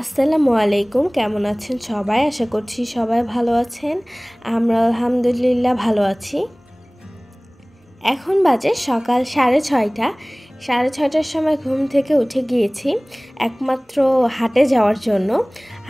আসসালামু আলাইকুম, কেমন আছেন সবাই? আশা করছি সবাই ভালো আছেন। আমরা আলহামদুলিল্লাহ ভালো আছি। এখন বাজে সকাল সাড়ে ছয়টা। সাড়ে ছয়টার সময় ঘুম থেকে উঠে গিয়েছি, একমাত্র হাটে যাওয়ার জন্য।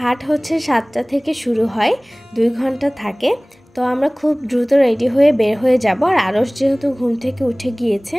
হাট হচ্ছে সাতটা থেকে শুরু হয়, দুই ঘণ্টা থাকে। তো আমরা খুব দ্রুত রেডি হয়ে বের হয়ে যাব। আর আরস যেহেতু ঘুম থেকে উঠে গিয়েছে,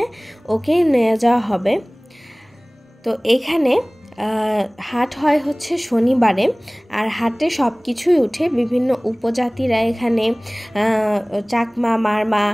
ওকেই নিয়ে যাওয়া হবে। তো এখানে হাট হয় হচ্ছে শনিবারে আর হাটে সব কিছুই উঠে বিভিন্ন উপজাতিরা এখানে চাকমা, মারমা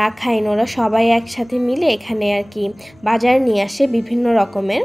রাখাইন ওরা সবাই একসাথে মিলে এখানে আর কি বাজার নিয়ে আসে বিভিন্ন রকমের।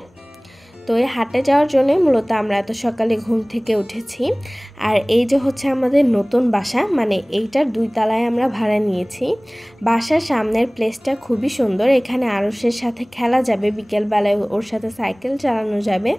তো এই হাটে যাওয়ার জন্যই মূলত আমরা এত সকালে ঘুম থেকে উঠেছি। আর এই যে হচ্ছে আমাদের নতুন বাসা মানে এইটার দুই তালায় আমরা ভাড়া নিয়েছি। বাসার সামনের প্লেসটা খুবই সুন্দর, এখানে আরসের সাথে খেলা যাবে, বিকেলবেলায় ওর সাথে সাইকেল চালানো যাবে।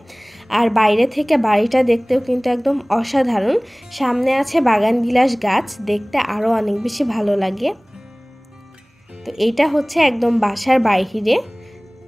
আর বাইরে থেকে বাড়িটা দেখতেও কিন্তু একদম অসাধারণ। সামনে আছে বাগান বিলাস গাছ, দেখতে আরও অনেক বেশি ভালো লাগে। তো এইটা হচ্ছে একদম বাসার বাইরে।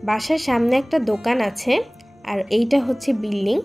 বাসার সামনে একটা দোকান আছে আর এইটা হচ্ছে বিল্ডিং।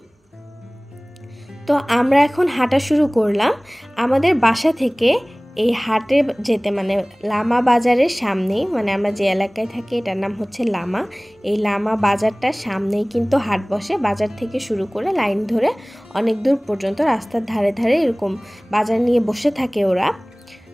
তো আমরা এখন হাঁটা শুরু করলাম। আমাদের বাসা থেকে এই হাটে যেতে মানে লামা বাজারের সামনেই মানে আমরা যে এলাকায় থাকি, এটার নাম হচ্ছে লামা। এই লামা বাজারটার সামনেই কিন্তু হাট বসে। বাজার থেকে শুরু করে লাইন ধরে অনেক দূর পর্যন্ত রাস্তার ধারে ধারে এরকম বাজার নিয়ে বসে থাকে ওরা।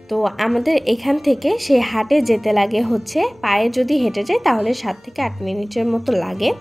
তো আমাদের এখান থেকে সেই হাটে যেতে লাগে হচ্ছে, পায়ে যদি হেঁটে যায় তাহলে সাত থেকে আট মিনিটের মতো লাগে।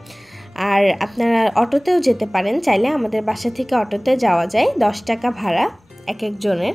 আর আপনারা অটোতেও যেতে পারেন, চাইলে আমাদের বাসা থেকে অটোতে যাওয়া যায়, দশ টাকা ভাড়া এক একজনের।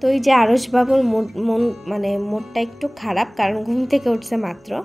তো এই যে আরসবাবুর মন মানে মোডটা একটু খারাপ, কারণ ঘুম থেকে উঠছে মাত্র।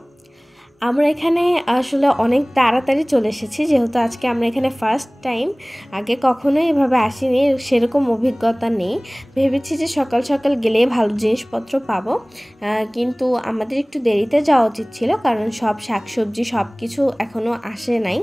আমরা এখানে আসলে অনেক তাড়াতাড়ি চলে এসেছি, যেহেতু আজকে আমরা এখানে ফার্স্ট টাইম আগে কখনোই এভাবে আসিনি, সেরকম অভিজ্ঞতা নেই। ভেবেছি যে সকাল সকাল গেলে ভালো জিনিসপত্র পাবো কিন্তু আমাদের একটু দেরিতে যাওয়া উচিত ছিল, কারণ সব শাকসবজি সব কিছু এখনও আসে নাই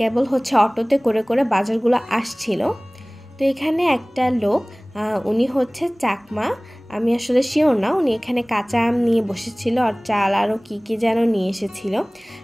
কেবল হচ্ছে অটোতে করে করে বাজারগুলো আসছিল। তো এখানে একটা লোক উনি হচ্ছে চাকমা আমি আসলে শিওর না, উনি এখানে কাঁচা আম নিয়ে বসেছিল আর চাল আরও কী কী যেন নিয়ে এসেছিল।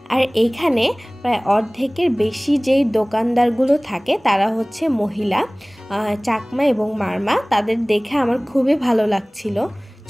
আর এইখানে প্রায় অর্ধেকের বেশি যেই দোকানদারগুলো থাকে, তারা হচ্ছে মহিলা চাকমা এবং মারমা। তাদের দেখে আমার খুবই ভালো লাগছিল।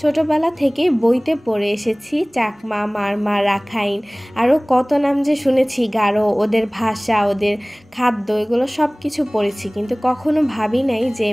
ছোটোবেলা থেকে বইতে পড়ে এসেছি, চাকমা, মারমা, রাখাইন। আরও কত নাম যে শুনেছি, গারো, ওদের ভাষা, ওদের খাদ্য, এগুলো সব কিছু পড়েছি। কিন্তু কখনো ভাবি নাই যে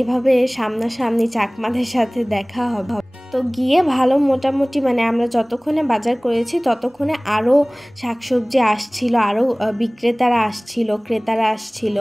এভাবে সামনাসামনি চাকমাদের সাথে দেখা হবে। তো গিয়ে ভালো মোটামুটি মানে আমরা যতক্ষণে বাজার করেছি, ততক্ষণে আরও শাকসবজি আসছিল আরও বিক্রেতারা আসছিল, ক্রেতারা আসছিল।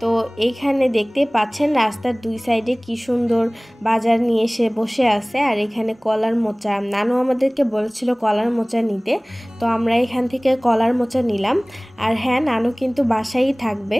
তো এখানে দেখতে পাচ্ছেন রাস্তার দুই সাইডে কি সুন্দর বাজার নিয়ে এসে বসে আছে। আর এখানে কলার মোচা, নানু আমাদেরকে বলেছিল কলার মোচা নিতে। তো আমরা এখান থেকে কলার মোচা নিলাম। আর হ্যাঁ নানু কিন্তু বাসায় থাকবে।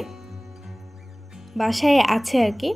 বাসায় আছে আর কি।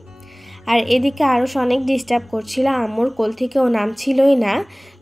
আর এদিকে আরও অনেক ডিস্টার্ব করছিল। আম্মুর কোল থেকে ও নামছিলই না।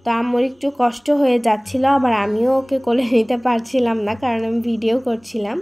তো আম্মুর একটু কষ্ট হয়ে যাচ্ছিল, আবার আমিও ওকে কোলে নিতে পারছিলাম না, কারণ আমি ভিডিও করছিলাম।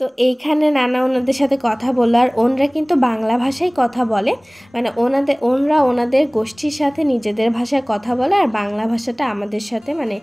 তো এইখানে নানা ওনাদের সাথে কথা বলল। আর ওনরা কিন্তু বাংলা ভাষায় কথা বলে। মানে ওনাদের ওনরা ওনাদের গোষ্ঠীর সাথে নিজেদের ভাষায় কথা বলে। আর বাংলা ভাষাটা আমাদের সাথে মানে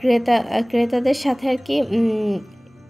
ক্রেতা ক্রেতাদের সাথে আর কি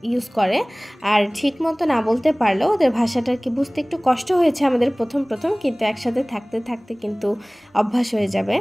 ইউজ করে। আর ঠিক মতো না বলতে পারলেও ওদের ভাষাটা কি বুঝতে একটু কষ্ট হয়েছে আমাদের প্রথম প্রথম। কিন্তু একসাথে থাকতে থাকতে কিন্তু অভ্যাস হয়ে যাবে।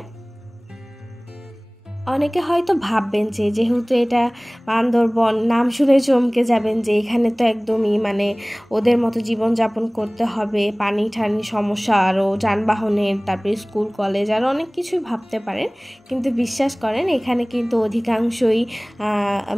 অনেকে হয়তো ভাববেন যে যেহেতু এটা বান্দরবন, নাম শুনে চমকে যাবেন যে এখানে তো একদমই মানে ওদের মতো জীবনযাপন করতে হবে পানি ঠানি সমস্যা আরও, যানবাহনের, তারপরে স্কুল, কলেজ আরও অনেক কিছুই ভাবতে পারেন। কিন্তু বিশ্বাস করেন, এখানে কিন্তু অধিকাংশই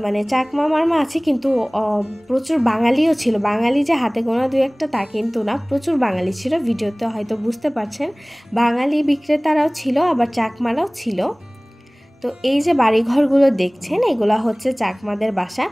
মানে চাকমা মারমা আছে কিন্তু প্রচুর বাঙালিও ছিল। বাঙালি যে হাতে গোনা দু একটা তা কিন্তু না, প্রচুর বাঙালি ছিল। ভিডিওতে হয়তো বুঝতে পারছেন। বাঙালি বিক্রেতারাও ছিল, আবার চাকমারাও ছিল। তো এই যে বাড়িঘরগুলো দেখছেন, এগুলো হচ্ছে চাকমাদের বাসা।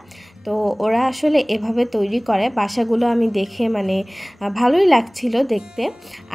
তো ওরা আসলে এভাবে তৈরি করে। বাসাগুলো আমি দেখে মানে ভালোই লাগছিল দেখতে।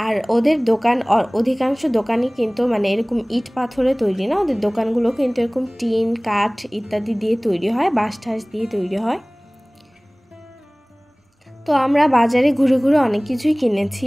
আর ওদের দোকান অধিকাংশ দোকানই কিন্তু মানে এরকম ইট পাথরে তৈরি না? ওদের দোকানগুলো কিন্তু এরকম টিন, কাঠ ইত্যাদি দিয়ে তৈরি হয়, বাঁশ ঠাস দিয়ে তৈরি হয়। তো আমরা বাজারে ঘুরে ঘুরে অনেক কিছুই কিনেছি।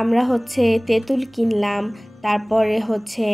আমরা হচ্ছে তেঁতুল কিনলাম, তারপরে হচ্ছে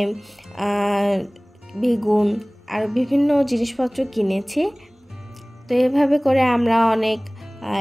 বেগুন আর বিভিন্ন জিনিসপত্র কিনেছি। তো এভাবে করে আমরা অনেক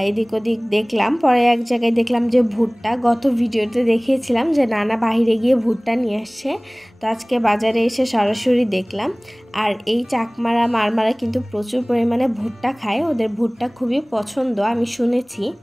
এদিক ওদিক দেখলাম। পরে এক জায়গায় দেখলাম যে ভুট্টা, গত ভিডিওতে দেখিয়েছিলাম যে নানা বাহিরে গিয়ে ভুট্টা নিয়ে আসছে। তো আজকে বাজারে এসে সরাসরি দেখলাম। আর এই চাকমারা, মারমারা কিন্তু প্রচুর পরিমাণে ভুট্টা খায়। ওদের ভুট্টা খুবই পছন্দ, আমি শুনেছি।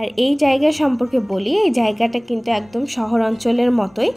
আর এই জায়গা সম্পর্কে বলি, এই জায়গাটা কিন্তু একদম শহর অঞ্চলের মতোই।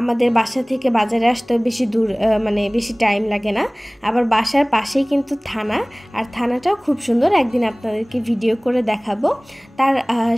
আমাদের বাসা থেকে বাজারে আসতে বেশি দূর মানে বেশি টাইম লাগে না। আবার বাসার পাশেই কিন্তু থানা, আর থানাটাও খুব সুন্দর। একদিন আপনাদেরকে ভিডিও করে দেখাবো। তার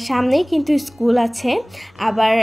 সামনেই কিন্তু স্কুল আছে। আবার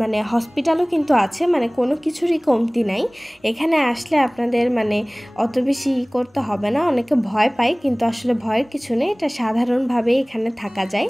মানে হসপিটালও কিন্তু আছে। মানে কোনো কিছুরই কমতি নাই। এখানে আসলে আপনাদের মানে অত বেশি করতে হবে না। অনেকে ভয় পায়, কিন্তু আসলে ভয়ের কিছু নেই। এটা সাধারণভাবে এখানে থাকা যায়।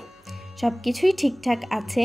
সব কিছুই ঠিকঠাক আছে।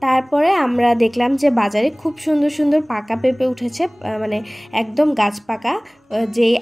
তারপরে আমরা দেখলাম যে বাজারে খুব সুন্দর সুন্দর পাকা পেঁপে উঠেছে মানে একদম গাছ পাকা। যেই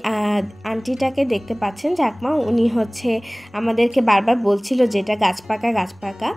আন্টিটাকে দেখতে পাচ্ছেন চাকমা উনি হচ্ছে আমাদেরকে বারবার বলছিল যে এটা গাছ পাকা গাছ পাকা।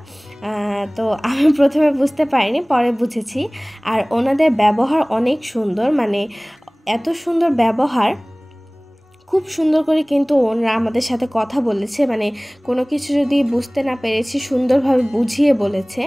তো আমি প্রথমে বুঝতে পারিনি, পরে বুঝেছি। আর ওনাদের ব্যবহার অনেক সুন্দর মানে এত সুন্দর ব্যবহার খুব সুন্দর করে কিন্তু ওনারা আমাদের সাথে কথা বলেছে মানে কোনো কিছু যদি বুঝতে না পেরেছি, সুন্দরভাবে বুঝিয়ে বলেছে।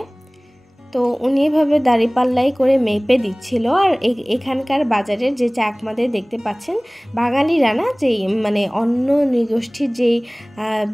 তো উনি এভাবে দাঁড়িপাল্লাই করে মেপে দিচ্ছিল। আর এখানকার বাজারের যে চাকমাদের দেখতে পাচ্ছেন বাঙালিরা না যেই মানে অন্য নৃগোষ্ঠীর যেই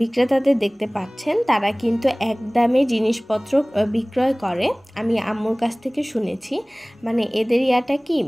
বিক্রেতাদের দেখতে পাচ্ছেন, তারা কিন্তু একদমে জিনিসপত্র বিক্রয় করে। আমি আম্মুর কাছ থেকে শুনেছি মানে এদের ইয়াটা কি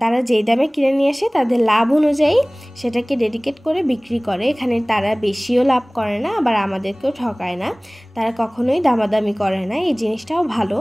তারা যেই দামে কিনে নিয়ে আসে, তাদের লাভ অনুযায়ী সেটাকে ডেডিকেট করে বিক্রি করে। এখানে তারা বেশিও লাভ করে না, আবার আমাদেরকেও ঠকায় না। তারা কখনোই দামাদামি করে না। এই জিনিসটাও ভালো।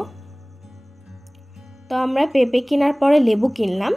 তো আমরা পেঁপে কেনার পরে লেবু কিনলাম।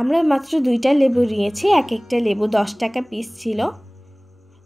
আমরা মাত্র দুইটা লেবু নিয়েছি, এক একটা লেবু দশ টাকা পিস ছিল।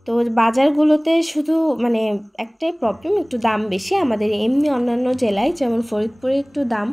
তো বাজারগুলোতে শুধু মানে একটাই প্রবলেম একটু দাম বেশি। আমাদের এমনি অন্যান্য জেলায় যেমন ফরিদপুরে একটু দাম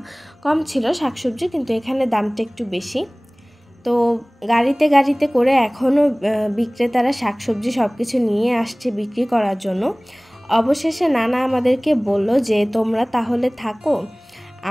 কম ছিল শাকসবজি, কিন্তু এখানে দামটা একটু বেশি। তো গাড়িতে গাড়িতে করে এখনও বিক্রেতারা শাকসবজি সব কিছু নিয়ে আসছে বিক্রি করার জন্য। অবশেষে নানা আমাদেরকে বলল যে, তোমরা তাহলে থাকো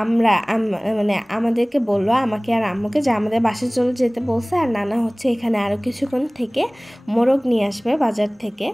আমরা মানে আমাদেরকে বলল, আমাকে আর আম্মুকে যে আমাদের বাসে চলে যেতে বলছে, আর নানা হচ্ছে এখানে আরও কিছুক্ষণ থেকে মোরগ নিয়ে আসবে বাজার থেকে।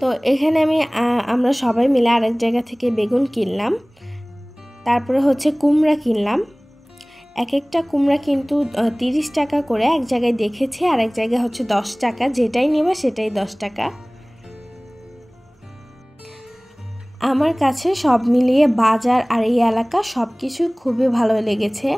তো এখানে আমি আমরা সবাই মিলে আরেক জায়গা থেকে বেগুন কিনলাম, তারপরে হচ্ছে কুমড়া কিনলাম। এক একটা কুমড়া কিন্তু তিরিশ টাকা করে এক জায়গায় দেখেছি আর এক জায়গায় হচ্ছে দশ টাকা, যেটাই নেবে সেটাই দশ টাকা। আমার কাছে সব মিলিয়ে বাজার আর এই এলাকা সব কিছু খুবই ভালো লেগেছে।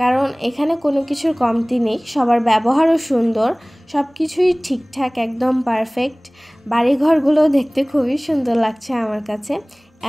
কারণ এখানে কোনো কিছুর কমতি নেই, সবার ব্যবহারও সুন্দর সব কিছুই ঠিকঠাক, একদম পারফেক্ট বাড়িঘরগুলো দেখতে খুবই সুন্দর লাগছে আমার কাছে।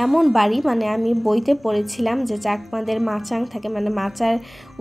এমন বাড়ি মানে আমি বইতে পড়েছিলাম যে চাকমাদের মাচাং থাকে মানে মাচার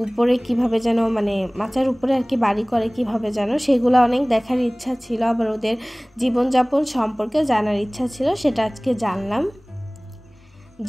উপরে কীভাবে যেন মানে মাচার উপরে আর কি বাড়ি করে কীভাবে যেন, সেগুলো অনেক দেখার ইচ্ছা ছিল, আবার ওদের জীবনযাপন সম্পর্কে জানার ইচ্ছা ছিল, সেটা আজকে জানলাম।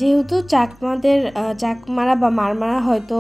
যেহেতু চাকমাদের চাকমারা বা মারমারা হয়তো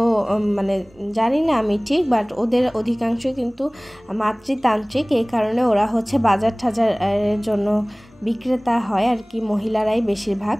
মানে জানি না আমি ঠিক বাট ওদের অধিকাংশ কিন্তু মাতৃতান্ত্রিক। এই কারণে ওরা হচ্ছে বাজার ঠাজারের জন্য বিক্রেতা হয় আর কি, মহিলারাই বেশিরভাগ।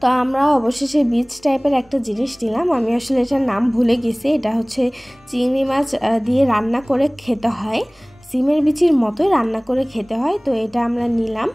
তো আমরা অবশেষে বীজ টাইপের একটা জিনিস নিলাম। আমি আসলে এটার নাম ভুলে গেছি। এটা হচ্ছে চিংড়ি মাছ দিয়ে রান্না করে খেতে হয়। সিমের বিচির মতোই রান্না করে খেতে হয়। তো এটা আমরা নিলাম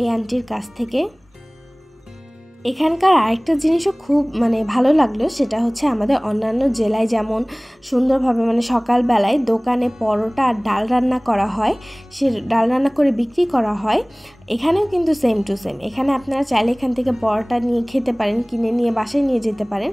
এই আন্টির কাছ থেকে। এখানকার আরেকটা জিনিসও খুব মানে ভালো লাগল, সেটা হচ্ছে আমাদের অন্যান্য জেলায় যেমন সুন্দরভাবে মানে সকালবেলায় দোকানে পরোটা আর ডাল রান্না করা হয়, সে ডাল রান্না করে বিক্রি করা হয়, এখানেও কিন্তু সেম টু সেম এখানে আপনারা চাইলে এখান থেকে পরোটা নিয়ে খেতে পারেন, কিনে নিয়ে বাসায় নিয়ে যেতে পারেন,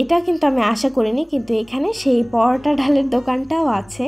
এটা কিন্তু আমি আশা করিনি, কিন্তু এখানে সেই পরোটা ডালের দোকানটাও আছে।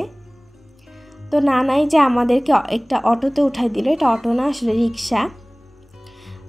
তো নানাই যে আমাদেরকে একটা অটোতে উঠাই দিল, এটা অটো না, আসলে রিক্সা।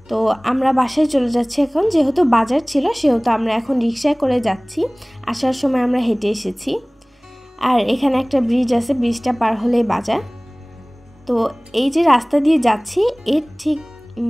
তো আমরা বাসায় চলে যাচ্ছি এখন। যেহেতু বাজার ছিল, সেহেতু আমরা এখন রিক্সায় করে যাচ্ছি। আসার সময় আমরা হেঁটে এসেছি। আর এখানে একটা ব্রিজ আছে ব্রিজটা পার হলেই বাজার। তো এই যে রাস্তা দিয়ে যাচ্ছি, এর ঠিক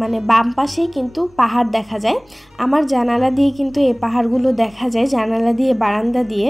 মানে বাম পাশেই কিন্তু পাহাড় দেখা যায়। আমার জানালা দিয়ে কিন্তু এই পাহাড়গুলো দেখা যায়, জানালা দিয়ে, বারান্দা দিয়ে।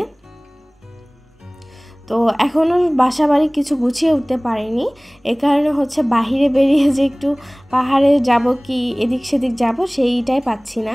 তো এখনও বাসা বাড়ি কিছু গুছিয়ে উঠতে পারিনি। এ কারণে হচ্ছে বাহিরে বেরিয়ে যে একটু পাহাড়ে যাব কি, এদিক সেদিক যাব সেইটাই পাচ্ছি না।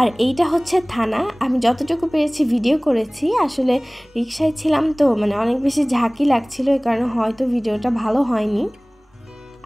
আর এইটা হচ্ছে থানা। আমি যতটুকু পেরেছি ভিডিও করেছি। আসলে রিক্সায় ছিলাম তো মানে অনেক বেশি ঝাঁকি লাগছিল, এ কারণে হয়তো ভিডিওটা ভালো হয়নি।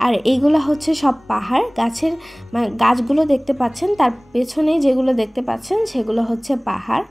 আর এইগুলো হচ্ছে সব পাহাড়। গাছের মানে গাছগুলো দেখতে পাচ্ছেন, তার পেছনে যেগুলো দেখতে পাচ্ছেন সেগুলো হচ্ছে পাহাড়।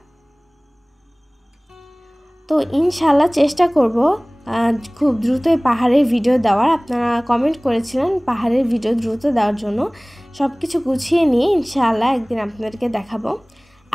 তো ইনশাল্লাহ চেষ্টা করব খুব দ্রুতই পাহাড়ের ভিডিও দেওয়ার। আপনারা কমেন্ট করেছিলেন পাহাড়ের ভিডিও দ্রুত দেওয়ার জন্য। সব কিছু গুছিয়ে নিয়ে ইনশাআল্লাহ একদিন আপনাদেরকে দেখাবো।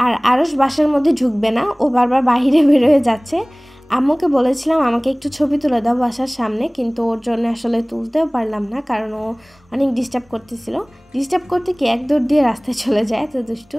আর আরস বাসার মধ্যে ঢুকবে না, ও বারবার বাহিরে বেরোয় যাচ্ছে। আম্মুকে বলেছিলাম আমাকে একটু ছবি তুলে দাও বাসার সামনে, কিন্তু ওর জন্য আসলে তুলতেও পারলাম না, কারণ ও অনেক ডিস্টার্ব করতেছিল। ডিস্টার্ব করতে কি এক দৌড় দিয়ে রাস্তায় চলে যায়, এত দুষ্টু।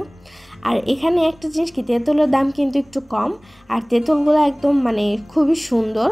আর এখানে একটা জিনিস কি, তেঁতুলের দাম কিন্তু একটু কম। আর তেঁতুলগুলো একদম মানে খুবই সুন্দর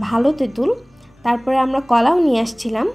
ভালো তেঁতুল। তারপরে আমরা কলাও নিয়ে আসছিলাম।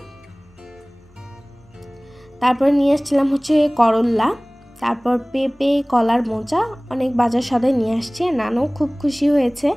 তারপরে নিয়ে আসছিলাম হচ্ছে করল্লা। তারপর পেঁপে, কলার মোচা, অনেক বাজার সদাই নিয়ে আসছে। নানও খুব খুশি হয়েছে।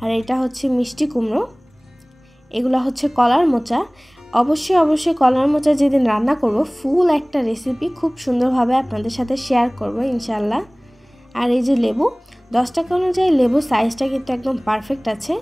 আর এটা হচ্ছে মিষ্টি কুমড়ো। এগুলো হচ্ছে কলার মোচা। অবশ্যই অবশ্যই কলার মোচা যেদিন রান্না করব, ফুল একটা রেসিপি খুব সুন্দরভাবে আপনাদের সাথে শেয়ার করব ইনশাল্লাহ আর এই যে লেবু, দশ টাকা অনুযায়ী লেবু সাইজটা কিন্তু একদম পারফেক্ট আছে।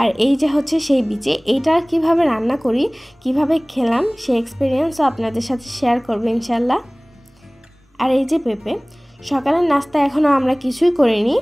আর এই যে হচ্ছে সেই বিচে এইটা কীভাবে রান্না করি, কীভাবে খেলাম সেই এক্সপিরিয়েন্সও আপনাদের সাথে শেয়ার করব ইনশাল্লাহ আর এই যে পেঁপে, সকালের নাস্তা এখনও আমরা কিছুই করিনি।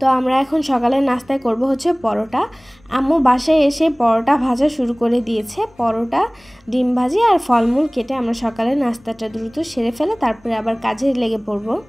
তো আমরা এখন সকালের নাস্তায় করব হচ্ছে পরোটা। আম্মু বাসায় এসে পরোটা ভাজা শুরু করে দিয়েছে। পরোটা, ডিম ভাজি আর ফলমূল কেটে আমরা সকালের নাস্তাটা দ্রুত সেরে ফেলে তারপরে আবার কাজে লেগে পড়ব।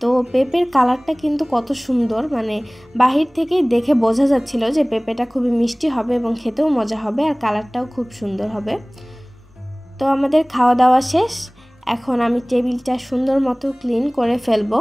তো পেঁপের কালারটা কিন্তু কত সুন্দর মানে বাহির থেকেই দেখে বোঝা যাচ্ছিল যে পেঁপেটা খুবই মিষ্টি হবে এবং খেতেও মজা হবে আর কালারটাও খুব সুন্দর হবে। তো আমাদের খাওয়া দাওয়া শেষ। এখন আমি টেবিলটা সুন্দর মতো ক্লিন করে ফেলব।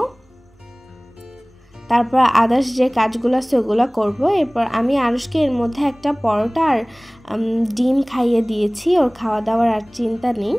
তারপর আদার্স যে কাজগুলো আছে ওগুলো করব। এরপর আমি আরুষকে এর মধ্যে একটা পরোটা আর ডিম খাইয়ে দিয়েছি। ওর খাওয়া দাওয়ার আর চিন্তা নেই।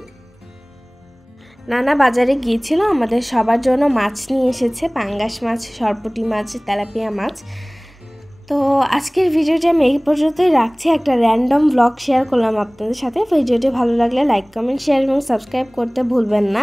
নানা বাজারে গিয়েছিল। আমাদের সবার জন্য মাছ নিয়ে এসেছে। পাঙ্গাস মাছ, সরপটি মাছ, তেলাপিয়া মাছ। তো আজকের ভিডিওটি আমি এই পর্যন্তই রাখছি। একটা র্যান্ডম ব্লগ শেয়ার করলাম আপনাদের সাথে। ভিডিওটি ভালো লাগলে লাইক কমেন্ট শেয়ার এবং সাবস্ক্রাইব করতে ভুলবেন না।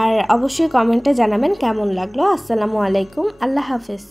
আর অবশ্যই কমেন্টে জানাবেন কেমন লাগল। আসসালামু আলাইকুম। আল্লাহ হাফেজ।